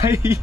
이게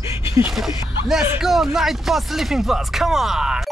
Let's go night bus sleeping bus come on!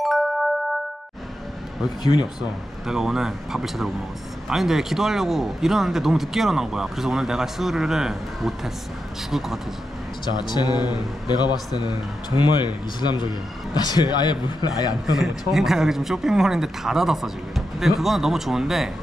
왜 이렇게 기운이 없어? 내가 오늘 밥을 제대로 못 먹었어. 아니 근데 기도하려고 일어났는데 너무 늦게 일어난 거야. 그래서 오늘 내가 수유를 못했어. 죽을 것 같아 진짜 아체는 내가 봤을 때는 정말 이슬람적이야. 나 지금 아예 몰라. 아예 안 떠는 거 처음 그러니까 여기 지금 쇼핑몰인데 다 닫았어 지금. 근데 그거는 너무 좋은데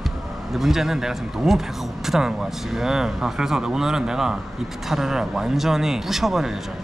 근데 문제는 내가 지금 너무 배가 고프다는 거야 지금. 아 그래서 오늘은 내가 이프타르를 완전히 부셔버릴 예정이야.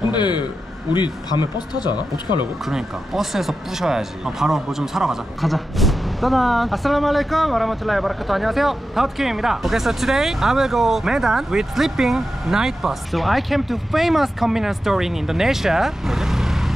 근데 우리 밤에 버스 타지 않아? 어떻게 하려고? 그러니까. 버스에서 부셔야지. 어, 바로 뭐 좀 사러 가자. 가자. 따단. 아슬라무 알라이쿰 와라마툴라히 바라카투 안녕하세요. 다우트킴입니다. Okay so today I will go Medan with sleeping night bus. So I came to famous convenience store in Indonesia.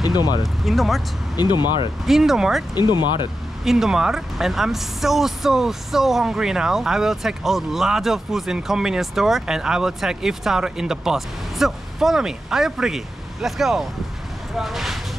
인도마르트. Indomart 인도마르트. Indomart 인도마르트 Indomar and I'm so so so hungry now. I will take a lot of foods in convenience store and I will take iftar in the bus. So follow me. Ayo pergi. Let's go.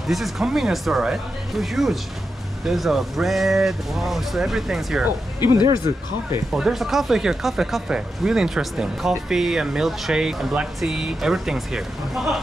This is convenience store, right? So huge. There's a bread. Wow, so everything's here. 어, even there's a cafe Oh, there's a cafe here. Cafe, cafe. Really interesting. Coffee and milkshake and black tea. Everything's here.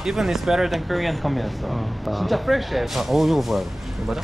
Even it's better than Korean convenience store. 어. 진짜 프레시해. 어, 이거 뭐야? 이거 맞아?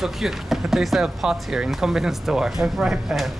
So cute. They sell pots here in convenience store and fry pan.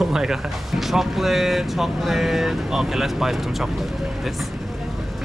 Oh my god. Chocolate, chocolate. Okay, let's buy some chocolate. This.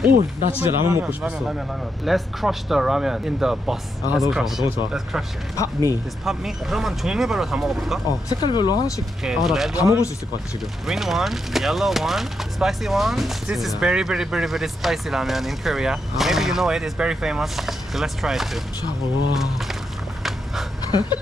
오나 진짜 라면 먹고 싶었어 라면, 라면. Let's crush the ramen in the bus. 아, Let's 너무 좋아, crush. 너무 좋아. Let's crush it. 팝미 This pop me. 그러면 종류별로 다 먹어볼까? 어 색깔별로 하나씩 오케이, 아 나 red 다 one. 먹을 수 있을 것 같아 지금 Green one, yellow one, spicy one. This is Yeah. very, very, very, very spicy ramen in Korea. Maybe you know it. It's very famous. So let's try it too. 자, 와.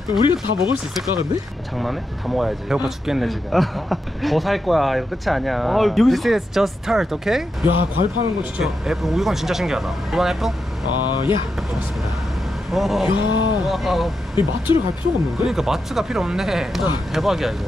우리가 다 먹을 수 있을까 근데? 장난해? 다 먹어야지. 배고파 죽겠네 지금. 더 살 거야. 이거 끝이 아니야. 아, 여기서- This is just start, okay? 야 과일 파는 거 진짜 애플. 오, 이건 진짜 신기하다. 이건 애플? 아 예. 고맙습니다 오. 야. 이 마트를 갈 필요가 없는데? 그러니까 마트가 필요 없네. 완전 대박이야 이거.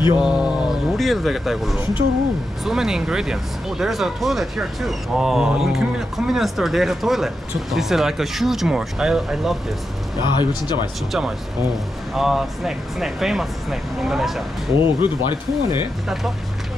이야 와, 요리해도 되겠다 이걸로. 진짜로 So many ingredients. Oh, there's a toilet here too. Oh, in convenience, store have a toilet. 좋다. This is like a huge mall. I I love this. 야 이거 진짜 맛있어 진짜 맛있어. 어. 아, snack, snack, famous snack, Indonesia. 오 그래도 말이 통하네?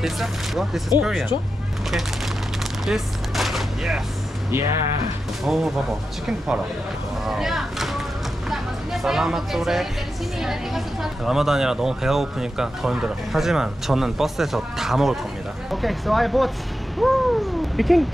This? What? This is 어 Korean. 진짜? Okay. This? Yes. 이야 봐봐. 치킨도 팔아. 살라맛 소레. 라마단이라 너무 배가 고프니까 더 힘들어. 하지만 저는 버스에서 다 먹을 겁니다. Okay, so I bought. You can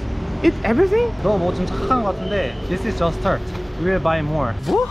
eat everything? 너뭐좀 착각한 것 같은데 This is just start. We will buy more. 뭐?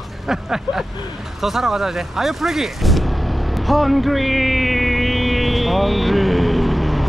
더 사러 가자 이제. You freaky? Hungry. Hungry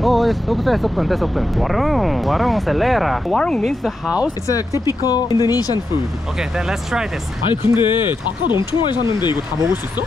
Oh, it's open. It's open. That's open. Warung. Warung selera. Warung means the house It's a typical Indonesian food Okay, then let's try this. 아니 근데 아까도 엄청 많이 샀는데 이거 다 먹을 수 있어?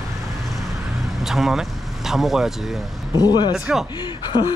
장난해? 다 먹어야지. 먹어야지 Let's go.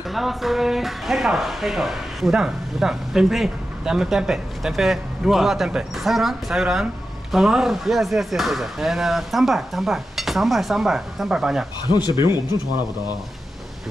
Salamat sore. Take out. Take out. Udang. Udang. Tempe. Tempe. Tempe. Tempe. Dua. Dua tempe. Sayuran. Sayuran. 아, Yes, yes, yes, yes. And uh, sambar. Sambar. Sambar. Sambar. Sambar banyak. 형 진짜 매운 거 엄청 좋아하나 보다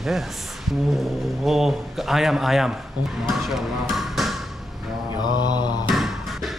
Yes. 오, 그 ayam, ayam. 야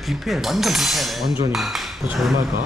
뷔페 완전 뷔페네. 완전히 그거 얼마일까?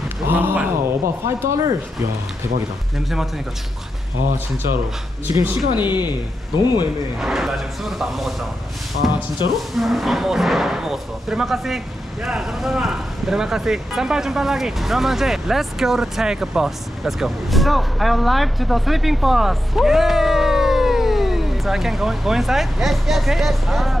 아 어바 5달러 야 대박이다 냄새 맡으니까 죽을 것 같아. 아 진짜로 지금 시간이 너무 애매해 나 지금 수요도 안 먹었잖아. 아 진짜로? 안 먹었어, 안 먹었어. Terima kasih. Ya, sama-sama. Terima kasih. Sampai jumpa lagi. 그러면 이제 let's go to take a bus. Let's go. So I arrived to the sleeping bus. Yay! So I can go go inside? Yes, yes, Okay. yes, yes. Ah,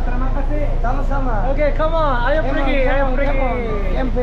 terima kasih. Sama-sama. Okay, come on. Ayo Come on, pergi, ayo pergi. MP.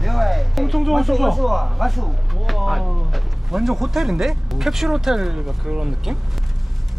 Dewa. 엄청 좋아 ah. masuk. 아, 완전 호텔인데? 캡슐 호텔 그런 느낌?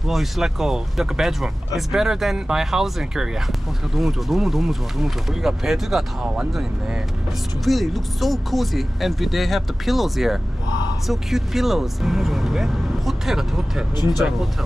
와, it's like a like a bedroom. It's better than my house in Korea. 어, 진짜 너무 좋아, 너무 너무 좋아, 너무 좋아. 여기가 베드가 다 완전 있네. It's really looks so cozy, and they have the pillows here. 와 So cute pillows. 너무 좋은데? 호텔 같아, 호텔. 진짜로. 호텔.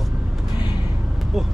오.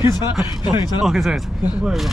괜찮아? 형 괜찮아? 어, 괜찮아, 괜찮아. 뭐야 이거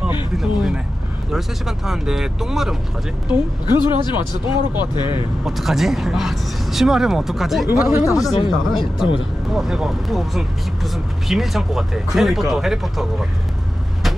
아, 물이네, 물이네. 13시간 타는데 똥 마르면 어떡하지? 똥? 그런 소리 하지 마 진짜 똥 마를 것 같아 어떡하지? 아 진짜 침 마르면 어떡하지? 어, 아, 있다, 화장실 있어. 화장실 어, 있다. 들어가자. 우와 대박. 이거 무슨 비, 무슨 비밀 창고 같아. 그러니까. 해리포터 해리포터 그거 같아.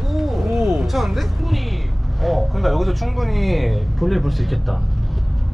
오, 오. 괜찮은데? 충분히 어, 그러니까 여기서 충분히 볼일 볼 수 있겠다.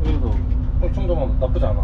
여기도 이 정도면 나쁘지 않아.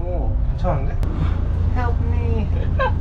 오, 괜찮은데? Help me,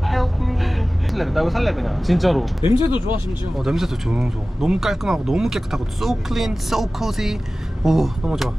help me. 살래, 나 이거 살래 그냥. 진짜로 냄새도 좋아 심지어 어 냄새도 너무 좋아. 너무 깔끔하고 너무 깨끗하고 so clean, so cozy. 오 너무 좋아.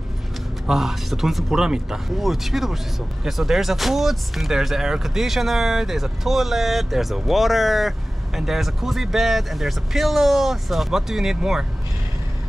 아 진짜 돈 쓴 보람이 있다. 오 TV도 볼 수 있어. Yeah, so there's a foods, and there's an air conditioner, there's a toilet, there's a water, and there's a cozy bed, and there's a pillow. So what do you need more?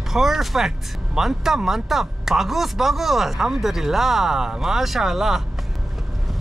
Perfect. 많다 많다. 바구스 바구스. 함드릴라. 마샬라.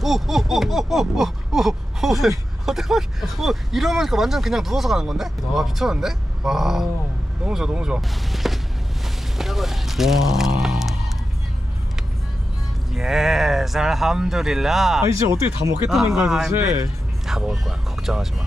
오오오오오오오 오 대박. 오, 이러니까 완전 그냥 누워서 가는 건데? 와 미쳤는데? 와 너무 좋아 너무 좋아. 와 yes الحمد لله. 아니 진짜 어떻게 다 먹겠다는 아, 거야 아, 도대체 다 먹을 거야 걱정하지 마.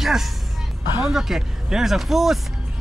Yes 완벽해. There's a food,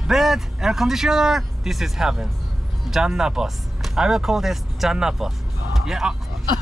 bed, air conditioner. This is heaven. Janna bus. I will call this Janna bus. Yeah. 아.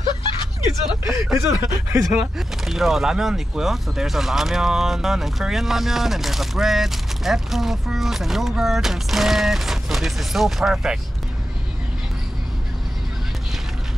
괜찮아 괜찮아 괜찮아 이런 라면 있고요. So there's a ramen and Korean ramen and there's a bread, apple, fruits and yogurt and snacks. So this is so perfect.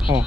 어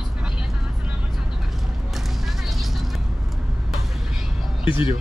해지려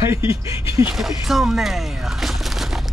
아니 이게 Thumbnail.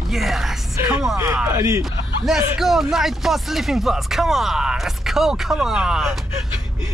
Yes, come on. 아니 Let's go night bus, sleeping bus. Come on. Let's go. Come on.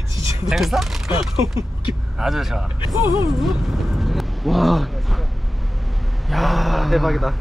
진짜 재밌어? 아주 좋아. 와 야 대박이다.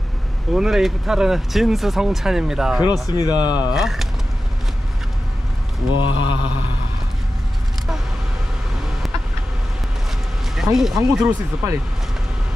오늘의 이프타르는 진수성찬입니다. 그렇습니다 와 광고 광고 들어올 수 있어 빨리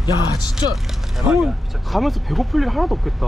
야 진짜 대박이야. 가면서 배고플 일 하나도 없겠다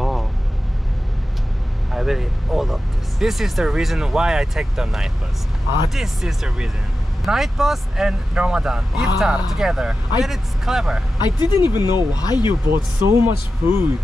I will eat all of this. This is the reason why I take the night bus. 아 This is the reason. Night bus and Ramadan, iftar Ah. together. I- and it's clever. I didn't even know why you bought so much food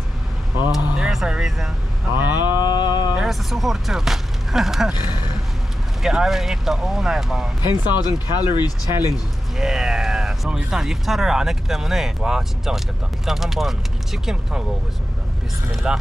아 There's a reason. 아 There's a suhoor too. okay, I will eat the all night long. 10,000 calories challenge Yes. 그럼 일단 iftar을 안 했기 때문에 와 진짜 맛있겠다. 일단 한번 이 치킨부터 한번 먹어보겠습니다. 비스밀라.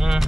음.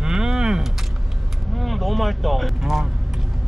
음. 음 너무 맛있다. 와.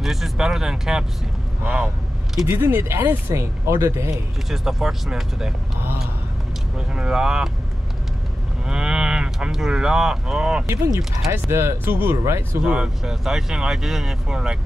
This is better than KFC. Wow. He didn't eat anything all the day This is the first meal today. 아 비스밀라. 음, 알함두릴라. 어. Even you passed the sugur right? sugur Uh, I think I didn't eat for like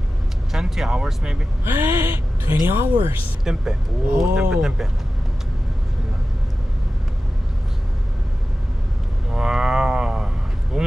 20 hours maybe. 20 hours 땜빼. 오, 오.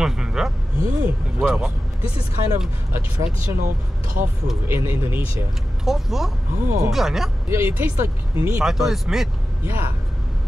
맛있는데? 오 뭐야 이거? This is kind of a traditional tofu in Indonesia 토fu? 오. 고기 아니야? Yeah, it tastes like meat I thought but- it's meat. Yeah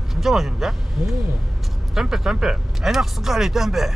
진짜 맛있는데? 오 땜빼 땜빼. 에낙 스카리 땜빼.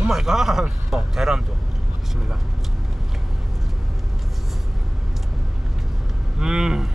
Oh my god. 어, 계란도. 좋습니다. 음,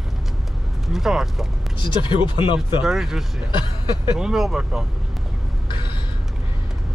진짜 맛있다. 진짜 배고팠나 보다 Very juicy. 너무 배고팠어.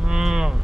음.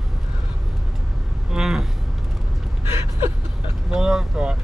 음. 너무 맛있어.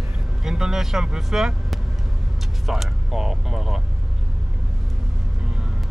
Indonesian 뷔페 스타일. 어, oh my god.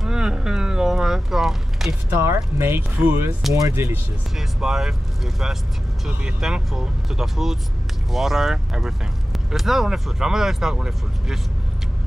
음, 음, 너무 맛있어. Iftar make food more delicious This is why we best to be thankful to the foods, water, everything. It's not only food. Ramadan is not only food. It's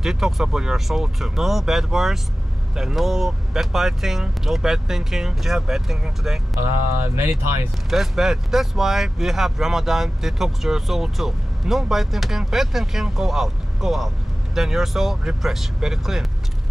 detox about your soul too. No bad words, like no backbiting, no bad thinking. Did you have bad thinking today? uh, many times That's bad. That's why we have Ramadan detox your soul too. No bad thinking, bad thinking, go out, go out. Then your soul refresh, very clean.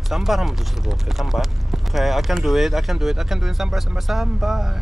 쌈발 한번 드시러 볼게요. 쌈발. Okay, I can do it. I can do it. I can do it. 쌈발, 쌈발,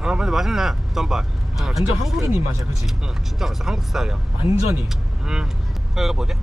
아 근데 맛있네. 쌈발. 완전 한국인 입맛이야 그치? 응 진짜 맛있어. 한국 스타일이야. 완전히. 음. 여기가 뭐지?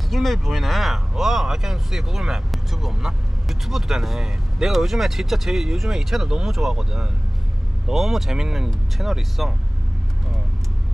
구글맵이 보이네. 와 I can see 구글맵. 유튜브 없나? 유튜브도 되네. 내가 요즘에 진짜 제 요즘에 이 채널 너무 좋아하거든. 너무 재밌는 채널이 있어. 어.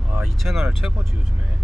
아이 채널 최고지 요즘에.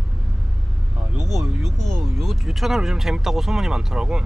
아 요거 요거 요, 요 채널 요즘 재밌다고 소문이 많더라고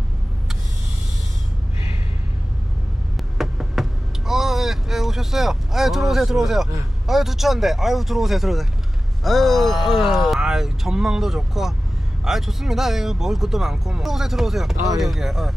아, 예, 예, 오셨어요. 아유, 들어오세요, 들어오세요. 아유, 두추한데. 아유, 들어오세요, 들어오세요. 아유, 아유. 아, 전망도 좋고. 아 좋습니다. 예, 먹을 것도 많고 뭐. 들어오세요, 들어오세요. 아, 여기 예. 여기. 어.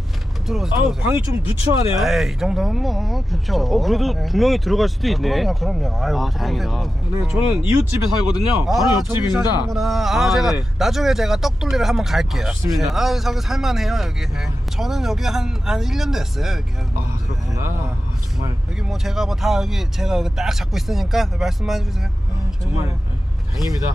들어오세요, 아 들어오세요. 방이 좀 누추하네요. 에이, 이 정도면 뭐 좋죠. 어 그래도 예. 두 명이 들어갈 수도 있네. 아, 그럼요, 그럼요. 아유, 아 다행이다. 들어오세요. 네, 저는 이웃집에 살거든요. 바로 아, 옆집입니다. 저기 사시는구나. 아, 제가 네. 나중에 제가 떡돌리를 한번 갈게요. 아, 좋습니다. 예. 아, 저기 살만해요, 여기. 예. 저는 여기 한, 한 1년 됐어요, 여기. 아 이제. 그렇구나. 예. 아, 정말 여기 뭐 제가 뭐 다 여기 제가 여기 딱 잡고 있으니까 말씀만 해주세요. 예, 저희 정말 뭐, 네, 다행입니다.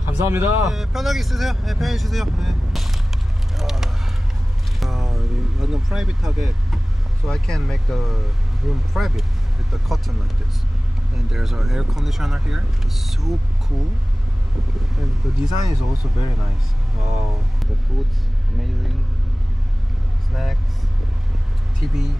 감사합니다. 예, 편하게 있으세요. 예, 편하게 쉬세요. 예. 아, 여기 완전 프라이빗하게 so I can make the room private with the curtain like this. And there's an air conditioner here. It's so cool. And the design is also very nice. Wow, the food amazing. Snacks, TV,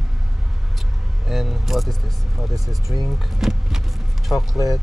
and what is this? What is this drink? Chocolate.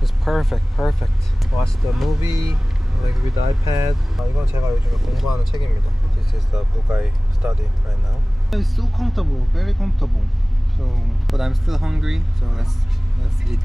It's perfect, perfect. Watch the movie like with iPad. 아, 이건 제가 요즘에 공부하는 책입니다. This is the book I study right now. It's so comfortable, very comfortable. So, but I'm still hungry, so let's let's eat.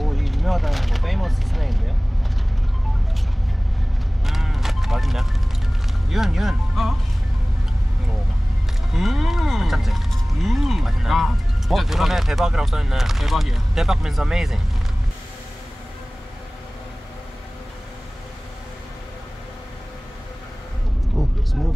오, 이 유명하다는 거 famous snake인데요? 음, 맛있네. 윤, 윤. 어? 이거 먹어봐. 음. 괜찮지? 음. 맛있네. 아, 어, 진짜 그러네 대박이야. 대박이라고 써있네. 대박이야. 대박 means amazing.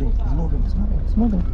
Moving, it's moving, it's moving, it's moving.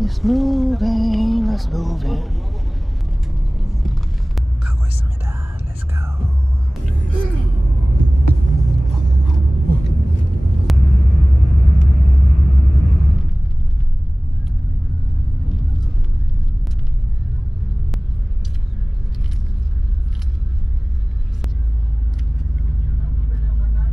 It's moving, it's moving.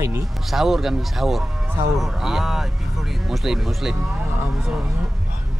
Apa ini? Sahur kami sahur. 사울. 아, before it. Muslim Muslim. 아 무서워.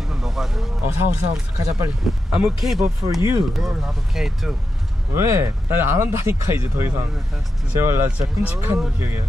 이건 돼. 어 사울 사울 가자 빨리. I'm okay but for you. You're not okay too. 왜? 난 안 한다니까 이제 더 이상. 제발 나 진짜 끔찍한 기억이야.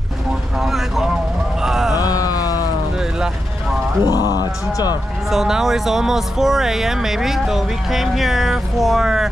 아. 일라. 와 진짜. So now it's almost 4 a.m. maybe. So we came here for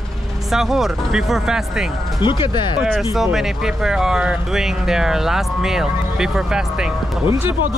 sahur before fasting. Look at that. There are so many people are doing their last meal before fasting. 언제 봐도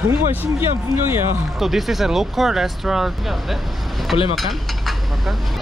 정말 신기한 풍경이야. So this is a local restaurant. 벌레 마깐?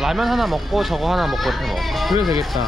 라면 하나 먹고 저거 하나 먹고 이렇게 먹을까? 그래 되겠다.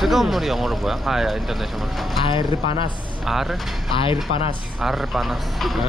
뜨거운 물이 영어로 뭐야? 아, 야, 인도네시아어로. 아르바나스. 아르? 아르바나스. 아르바나스.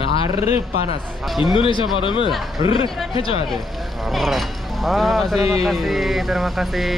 아르바나스. 인도네시아 발음은 르 해줘야 돼. 아, terima kasih, terima kasih.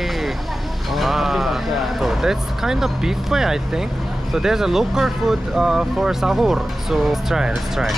Ah, so that's kind of buffet, I think. So there's a local food uh, for sahur. So let's try, let's try.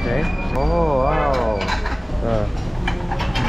Okay. Oh, wow. 어.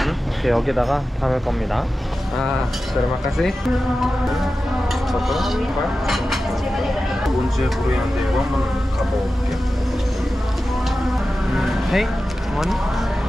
이렇게 여기다가 담을 겁니다. 아, terima kasih. 뭔지 모르겠는데 이거 한번 가봐볼게요. Hey, one.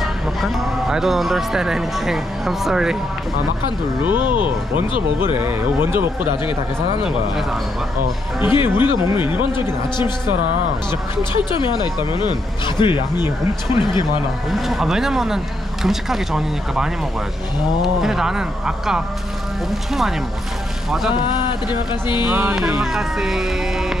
Makan? I don't understand anything. I'm sorry. 아 마칸돌로 먼저 먹으래. 이거 먼저 먹고 나중에 다 계산하는 거야. 계산하는 거야? 어 이게 우리가 먹는 일반적인 아침 식사랑 진짜 큰 차이점이 하나 있다면은 다들 양이 엄청나게 많아. 엄청. 아 왜냐면은 금식하기 전이니까 많이 먹어야지. 어. 근데 나는 아까 엄청 많이 먹었어. 맞아도. 아 드리마카시. 아, 테르마카시.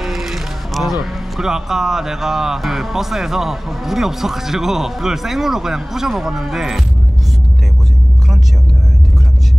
그래서 그리고 아까 내가 그 버스에서 물이 없어가지고 그걸 생으로 그냥 부셔 먹었는데. 네 뭐지? 크런치였다. 네, 크런치.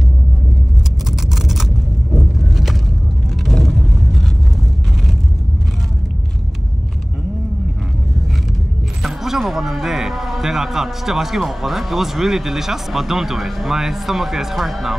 그냥 부셔 먹었는데 내가 아까 진짜 맛있게 먹었거든? It was really delicious, but don't do it. My stomach is hurt now.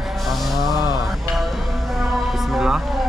아 비스밀라.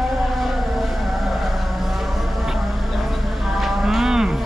음.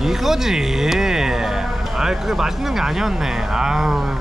이거지. 아이 그게 맛있는 게 아니었네. 아우.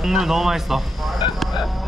국물 너무 맛있어.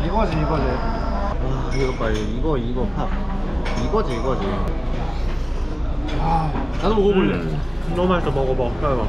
이거지 이거지. 와 이거 봐 이거 이거 파. 이거지 이거지. 나도 먹어볼래. 음, 너무 맛있어 먹어봐. 먹어봐.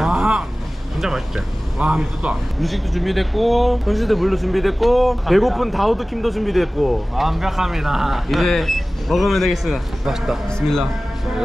와 진짜 맛있지. 와 미쳤다. 음식도 준비됐고 손실대 물도 준비됐고 배고픈 다우드 킴도 준비됐고. 완벽합니다. 이제 먹으면 되겠습니다. 맛있다. 비스밀라.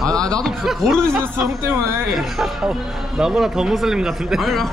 아, 아 나도 버릇이 됐어 형 때문에. 나보다 더 무슬림 같은데? 아니 나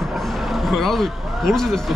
나도 버릇이 됐어.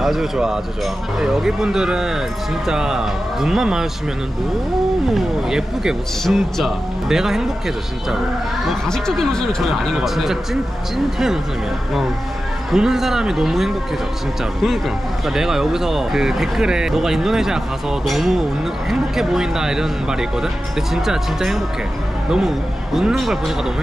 아주 좋아, 아주 좋아. 여기 분들은 진짜 눈만 마주치면 너무 예쁘 게못 진짜. 내가 행복해져, 진짜로. 뭐 가식적인 웃음은 전혀 아닌 것 같아. 진짜 찐, 찐텐 웃음이야. 어. 보는 사람이 너무 행복해져, 진짜로. 그러니까. 그러니까 내가 여기서 그 댓글에 너가 인도네시아 가서 너무 웃는, 행복해 보인다. 이런 말이 있거든? 근데 진짜 진짜 행복해. 너무 우- 웃는 걸 보니까 너무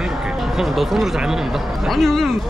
행복해. 그럼 너 손으로 잘 먹는다? 아니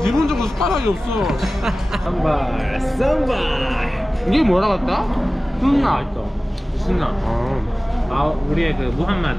기본적으로 숟가락이 없어. 쌈발 쌈발. 이게 뭐라 했다? 흥나 있다 신나. 아아 우리의 그 무함맛.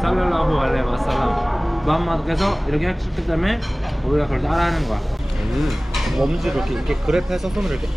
살랄라후 알레 마살람 무함마드께서 이렇게 했기 때문에 우리가 그걸 따라하는 거야. 음. 엄지로 이렇게, 이렇게 그랩해서 손으로 이렇게.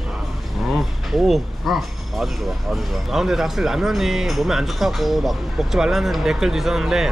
어. 오. 아. 아주 좋아 아주 좋아. 아 근데 확실히 라면이 몸에 안 좋다고 막 먹지 말라는 댓글도 있었는데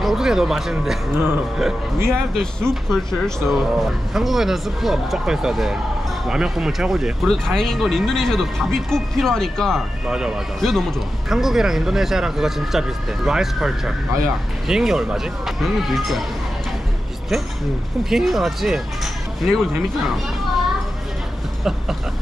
뭐 어떻게 너무 맛있는데. We have the soup culture, so. 어, 한국에는 스프가 무조건 있어야 돼 라면 국물 최고지 그래도 다행인 건 인도네시아도 밥이 꼭 필요하니까 맞아 맞아 그게 너무 좋아. 한국이랑 인도네시아랑 그거 진짜 비슷해 rice culture 아야, 비행기 얼마지? 게 비슷해. 비슷해? 응 그럼 비행기가 낫지 근데 이거 재밌잖아.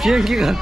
비행기가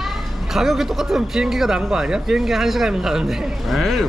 가격이 똑같으면 비행기가 나은 거 아니야? 비행기 한 시간이면 가는데 에이,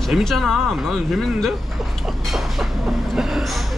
재밌잖아. 나는 재밌는데?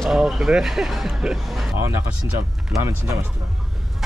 어 그래? 아, 근데 아까 진짜 라면 진짜 맛있더라.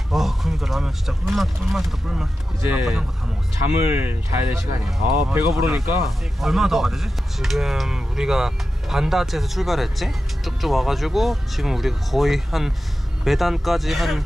아 그러니까 라면 진짜 꿀맛 꿀맛이다 꿀맛 이제 다 먹었어 잠을 자야 될 시간이야. 아, 배가 부르니까. 얼마나 더 가야 되지? 지금 우리가 반다치에서 출발했지? 쭉쭉 와가지고 지금 우리가 거의 한 메단까지 한,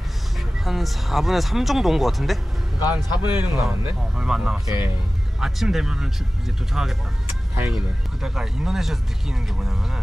한 4분의 3 정도 온 것 같은데? 그러니까 한 4분의 1 정도 남았네. 어, 얼마 안 남았어 오케이. 아침 되면은 주- 이제 도착하겠다 다행이네. 그 내가 인도네시아에서 느끼는 게 뭐냐면은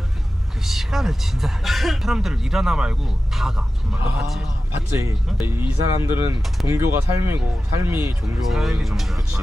그 시간을 진짜 사람들 일하나 말고 다가 정말 너 봤지? 아, 봤지. 이 사람들은 종교가 삶이고 삶이 종교. 삶이 종교야. 그치.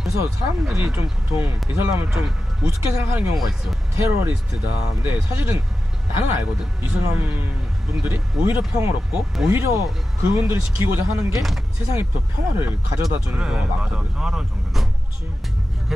그래서 사람들이 좀 보통 이슬람을 좀 우습게 생각하는 경우가 있어. 테러리스트다. 근데 사실은 나는 알거든. 이슬람 분들이 오히려 평화롭고 오히려 그분들이 지키고자 하는 게 세상에 더 평화를 가져다 주는 경우가 많거든. 평화로운 종교네 그치.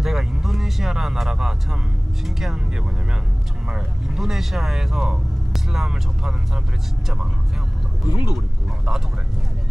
내가 인도네시아라는 나라가 참 신기한 게 뭐냐면 정말 인도네시아에서 이슬람을 접하는 사람들이 진짜 많아 생각보다 그 형도 그랬고. 어, 나도 그래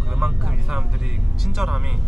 그만큼 이 사람들이 친절함이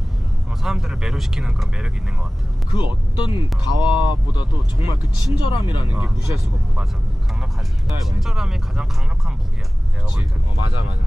정말 사람들을 매료시키는 그런 매력이 있는 것 같아 그 어떤 다와보다도 정말 그 친절함이라는 게 어. 무시할 수가 없고. 맞아 강력하지 맞아. 친절함이 가장 강력한 무기야 내가 볼 그치. 때는 어 맞아 맞아.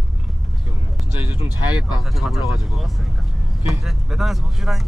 보면. 진짜 이제 좀 자야겠다. 아, 배가 불러가지고. 먹었으니까 이제 매단에서 봅시다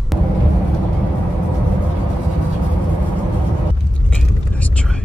Let's try.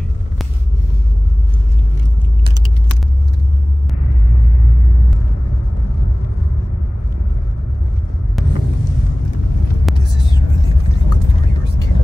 This is really, really good for your skin.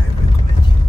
I recommend you.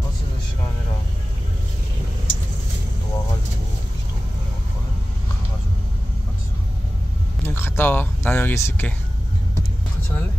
버스 시간이라 또 와가지고 기도하거든 가가지고 같이 그냥 갔다 와. 난 여기 있을게. 같이 할래?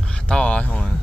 갔다 와 형은.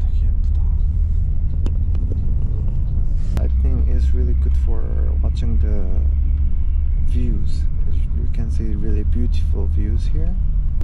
되게 예쁘다 I think it's really good for watching the views. You can see really beautiful views here.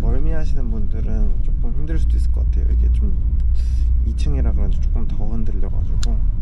멀미 하시는 분들은 조금 힘들 수도 있을 것 같아요. 이게 좀 2층이라 그런지 조금 더 흔들려가지고.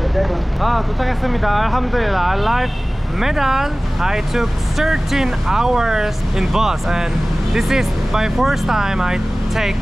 좋다, 좋다. 아 도착했습니다 알함드릴라 I like Medan I took 13 hours in bus and this is my first time I take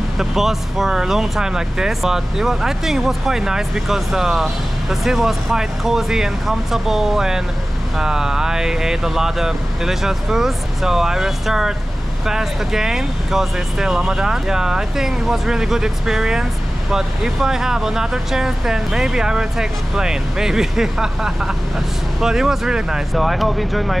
the bus for a long time like this but it was I think it was quite nice because the the seat was quite cozy and comfortable and uh, I ate a lot of delicious foods so I will start fast again because it's still Ramadan yeah I think it was really good experience but if I have another chance, then maybe I will take plane. Maybe. but it was really nice. So I hope you enjoyed my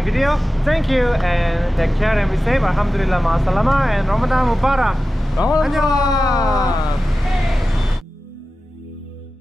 video. Thank you and take care and be safe. Alhamdulillah, ma'asalama and Ramadan Mubarak. 안녕.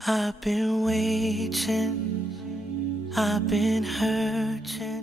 I've been waiting, I've been hurting,